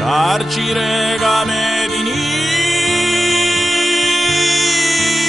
Arciregame di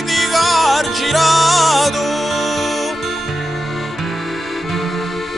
di carcirato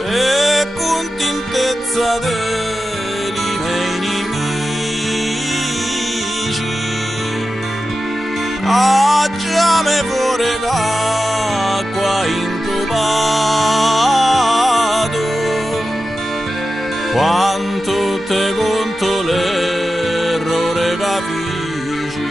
e contentezza dei miei nemici. Ah già me fuori qua intubato quanto te conto l'errore capisci.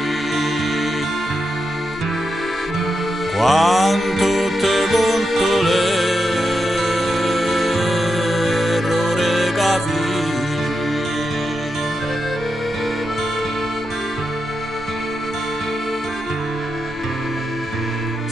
Quanto te conto l'errore capisci.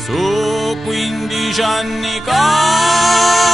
Su quindici anni ca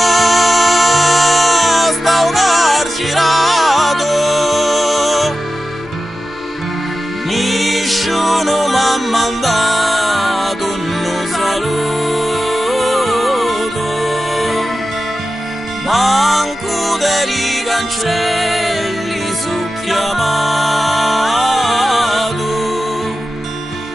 manco dei cancelli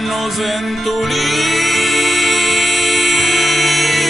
Oh, quando sento lì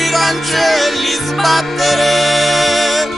i cancelli sbattere,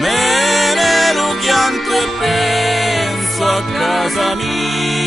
me ne lo chianto e penso a casa mia.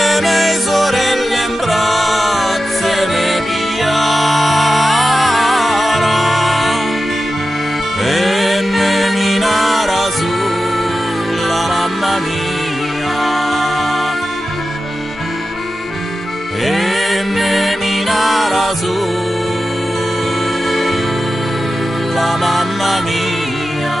minha.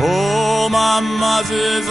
Oh, mamma, se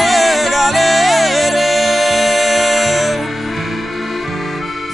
le galere,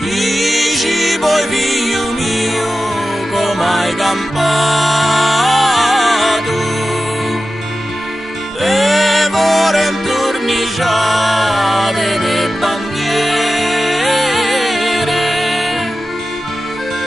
di cibo e mio, come ai campani. Giorgione di bandiere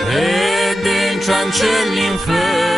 e di ciancelli in.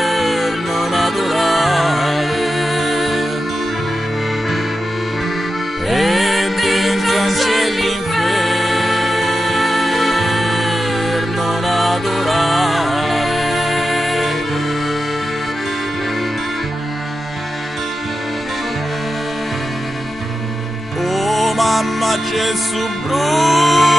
Mama Jesus Bruno.